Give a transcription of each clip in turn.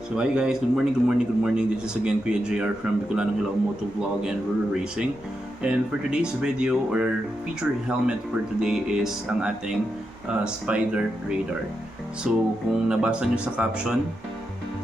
So hi guys, good morning, good morning, good morning. This is again Kuya JR from Bicolano Hilaw Moto Vlog and Rural Racing. And for today's video or featured helmet for today is ang ating uh, Spider Radar. So kung nabasa nyo sa caption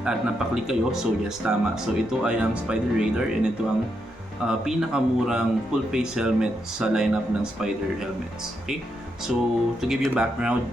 at napaklik kayo, so yes, tama. So ito ay ang Spider Radar and ito ang uh, pinakamurang full face helmet sa lineup ng Spider helmets. Okay? So to give you background,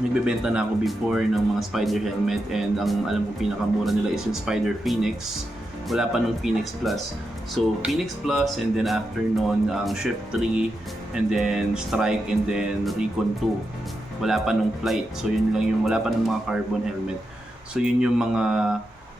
nagbebenta na ako before ng mga Spider helmet and ang alam ko pinakamura nila is yung Spider Phoenix. Wala pa nung Phoenix Plus. So Phoenix Plus and then after nun ang Shift 3 and then Strike and then Recon 2. Wala pa nung Flight. So yun lang yung wala pa nung mga carbon helmet. So yun yung mga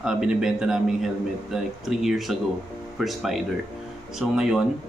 uh, binibenta naming helmet like 3 years ago for Spider. So ngayon,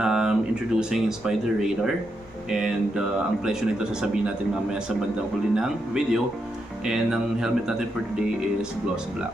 um, introducing Spider Radar and uh, ang presyo nito sasabihin natin mamaya sa bandang huli ng video. And ang helmet natin for today is gloss black.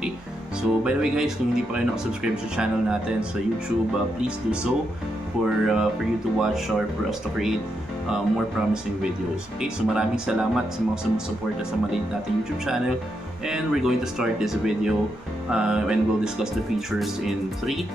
Okay. So by the way guys kung hindi pa kayo nakasubscribe sa channel natin sa YouTube uh, please do so for uh, for you to watch or for us to create uh, more promising videos. Okay. So maraming salamat sa mga sumusuporta sa maliit natin YouTube channel. And we're going to start this video uh, and we'll discuss the features in 3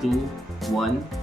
2 1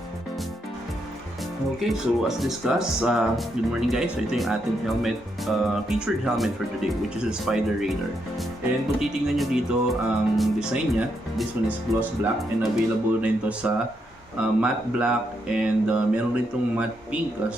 Okay, so as discussed, uh, good morning guys. So ito yung ating helmet, uh, featured helmet for today, which is a Spider Radar. And kung titingnan nyo dito, ang design niya, this one is gloss black and available rin to sa uh, matte black and uh, meron rin tong matte pink as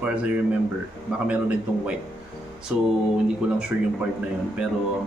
far as I remember. Baka meron rin tong white. So, hindi ko lang sure yung part na yun. Pero,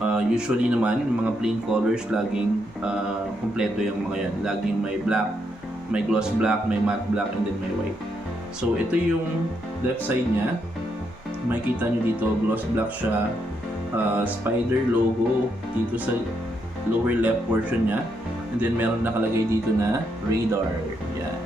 uh, usually naman, yung mga plain colors, laging uh, kompleto yung mga yan. Laging may black, may gloss black, may matte black, and then may white. So, ito yung left side niya. Makikita nyo dito, gloss black siya. Uh, spider logo dito sa lower left portion niya. And then, meron nakalagay dito na radar. Yan.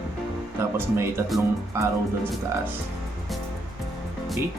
Tapos, may tatlong arrow doon sa taas. Okay?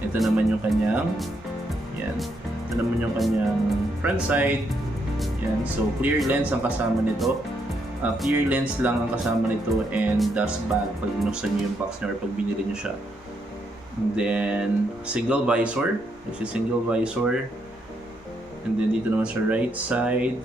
Ito naman yung kanyang yan. Ito naman yung kanyang front side. Yan. So, clear lens ang kasama nito. Uh, clear lens lang ang kasama nito and dust bag pag binuksan nyo yung box niya or pag binili nyo siya. And then, single visor. This is single visor. And then dito naman sa right side,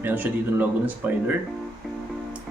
meron siya dito ng logo ng spider.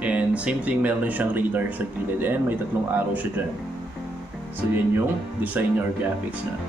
And same thing, meron siyang radar sa gilid. And may tatlong arrow siya dyan. So yun yung design niya or graphics niya.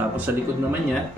Tapos sa likod naman niya,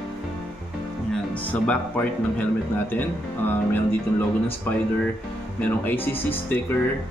yan, sa back part ng helmet natin, uh, meron dito logo ng spider, merong ICC sticker,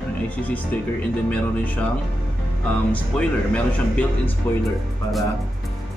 merong ICC sticker, and then meron rin siyang um, spoiler. Meron siyang built-in spoiler para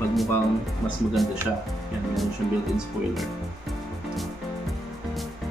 magmukhang mas maganda siya. Yan, meron siyang built-in spoiler.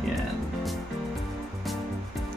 Yan.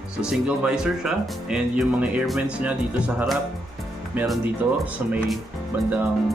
So single visor siya and yung mga air vents niya dito sa harap meron dito sa may bandang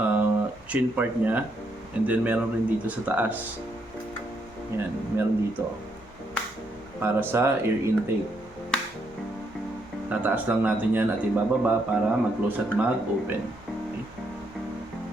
uh, chin part niya and then meron rin dito sa taas. Yan, meron dito para sa air intake. Tataas lang natin yan at ibababa para mag-close at mag-open. Okay.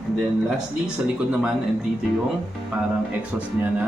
And then lastly, sa likod naman, and dito yung parang exhaust niya na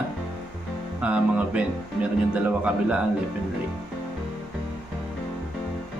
ah, mga vent. Meron yung dalawa kabilaan, left and right.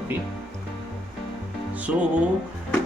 Okay. So,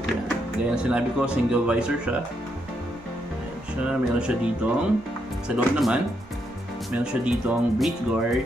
yan. Gaya sinabi ko, single visor siya. Ayan siya. Meron siya ditong, sa loob naman, meron siya ditong breath guard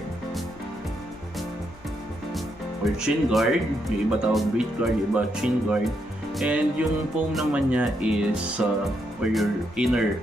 or chin guard. Yung iba tawag breath guard, yung iba chin guard. And yung foam naman niya is uh, or your inner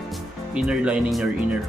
inner lining or inner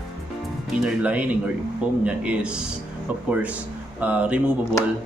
inner lining or foam niya is of course uh, removable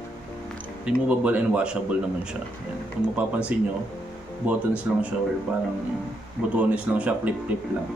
removable and washable naman siya. Yan. Kung mapapansin nyo, buttons lang siya or parang butones lang siya, clip-clip lang.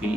Okay?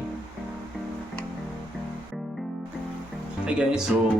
Hi guys, so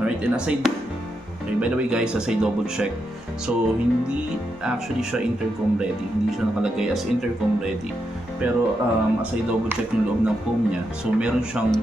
Alright, and aside okay, by the way guys, as I double check so hindi actually siya intercom ready hindi siya nakalagay as intercom ready pero um, as I double check yung loob ng foam niya so meron siyang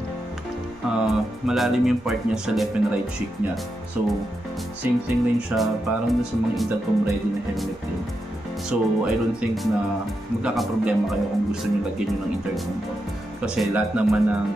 uh, malalim yung part niya sa left and right cheek niya. So, same thing din siya, parang dun sa mga intercom ready na helmet din. So, I don't think na magkakaproblema kayo kung gusto nyo lagyan nyo ng intercom to. Kasi lahat naman ng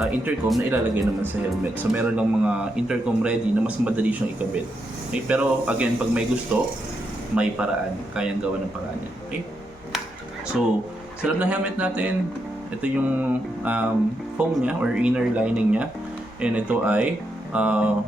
uh, intercom na ilalagay naman sa helmet. So, meron lang mga intercom ready na mas madali siyang ikabit. Okay? Pero, again, pag may gusto, may paraan, kayang gawa ng paraan yan. Okay? So, sa loob ng helmet natin, ito yung um, foam niya or inner lining niya. And ito ay uh,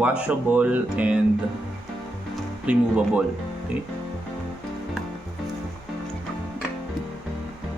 washable and removable. Okay?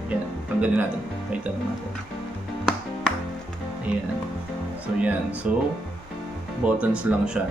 Yan, tanggalin natin. Pakita natin. Ayan. So, yan. So, buttons lang siya.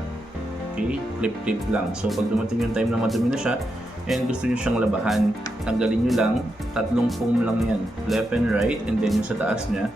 Okay? Flip-flip lang. So, pag dumating yung time na madumi na siya, and gusto nyo siyang labahan, tanggalin nyo lang, tatlong foam lang yan. Left and right, and then yung sa taas niya.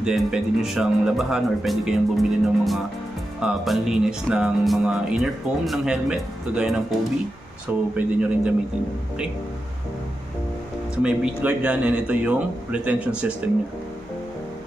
Then, pwede nyo siyang labahan or pwede kayong bumili ng mga ah, panlinis ng mga inner foam ng helmet, kagaya ng Kobe. So, pwede nyo rin gamitin yun. Okay? So, may beat guard dyan, and ito yung retention system niya.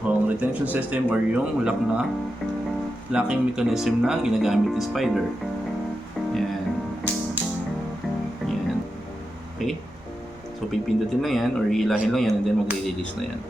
Ang retention system or yung lock na locking mechanism na ginagamit ni Spider. Yan. Yan. Okay? So, pipindutin lang yan or iilahin lang yan and then magre-release na yan.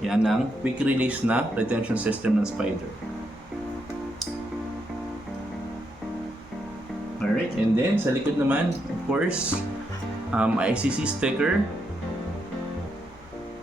Yan ang quick release na retention system ng Spider. Alright, and then sa likod naman, of course, um, ICC sticker.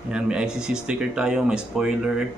Yan, may ICC sticker tayo, may spoiler.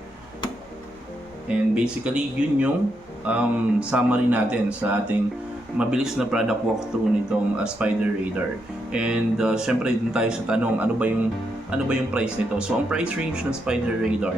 And basically, yun yung um, summary natin sa ating mabilis na product walkthrough nitong uh, Spider Radar. And uh, syempre dun tayo sa tanong, ano ba yung ano ba yung price nito? So ang price range ng Spider Radar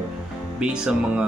based sa mga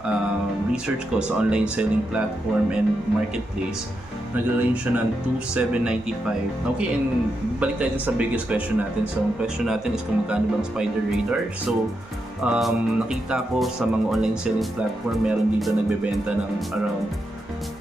uh, research ko sa online selling platform and marketplace, nag-range siya ng 2,795. Okay, and balik tayo sa biggest question natin. So, ang question natin is kung magkano bang Spider Radar. So, um, nakita ko sa mga online selling platform, meron dito nagbebenta ng around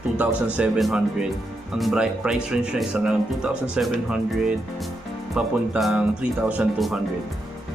2,700. Ang price range niya is around 2,700 papuntang 3,200.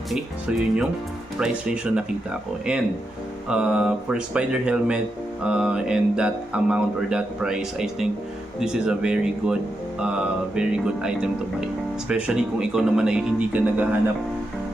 Okay? So, yun yung price range na nakita ko. And, uh, for spider helmet uh, and that amount or that price, I think this is a very good uh, very good item to buy. Especially kung ikaw naman ay hindi ka naghahanap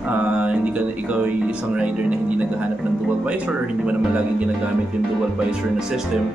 uh, hindi ka ikaw ay isang rider na hindi naghahanap ng dual visor or hindi mo naman laging ginagamit yung dual visor na system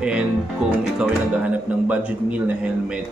and kung ikaw ay naghahanap ng budget meal na helmet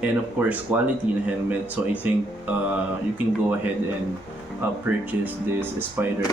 and of course quality na helmet so I think uh, you can go ahead and uh, purchase this spider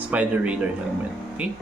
spider radar helmet okay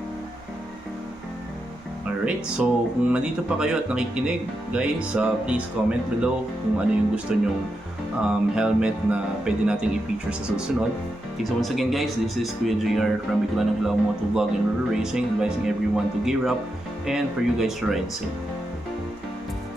Alright, so kung nandito pa kayo at nakikinig, guys, uh, please comment below kung ano yung gusto nyong um, helmet na pwede nating i-feature sa susunod. Okay, so once again guys, this is Kuya JR from Bicolano Hilaw Moto Vlog and Roller Racing, advising everyone to gear up and for you guys to ride safe.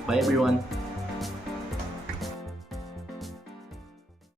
Bye everyone!